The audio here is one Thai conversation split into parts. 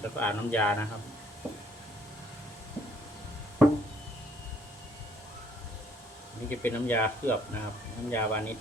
แล้วก็อาบน้ำยานะครับ นี่จะเป็นน้ำยาเคลือบนะครับ น้ำยาวานิช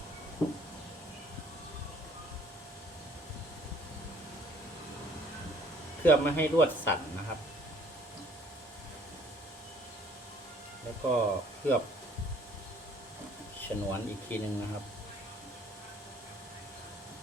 เคลือบไม่ให้ลวดสั่นนะครับ แล้วก็เคลือบฉนวนอีกทีหนึ่งนะครับ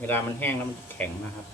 เวลามันแห้งแล้วมันจะแข็งนะครับ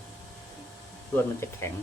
ลวดมันจะแข็ง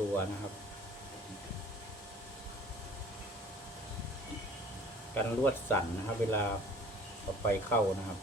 ตัวนะครับกันลวดสั่นนะครับ เวลาเอาไฟเข้านะครับ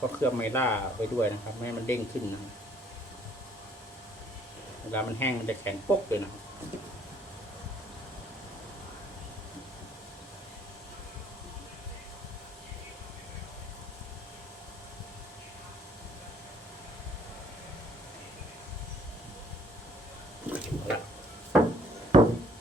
ก็เคลือบไมล่าไว้ด้วยนะครับไม่ให้มันเด้งขึ้นนะครับเวลามันแห้งมันจะแข็งปกเลยนะครับ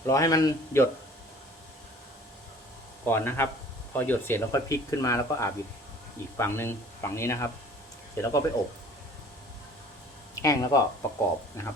รอให้มันหยด ก่อนนะครับ พอหยดเสร็จแล้วค่อยพลิกขึ้นมาแล้วก็อาบอีกอีกฝั่งหนึ่งฝั่งนี้นะครับ เสร็จแล้วก็ไปอบแห้งแล้วก็ประกอบนะครับ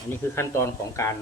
อันนี้คือขั้นตอนของการ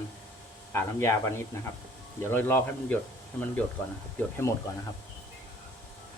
อาบน้ำยาวานิชนะครับ เดี๋ยวเรารอกให้มันหยดให้มันหยดก่อนนะครับ หยดให้หมดก่อนนะครับ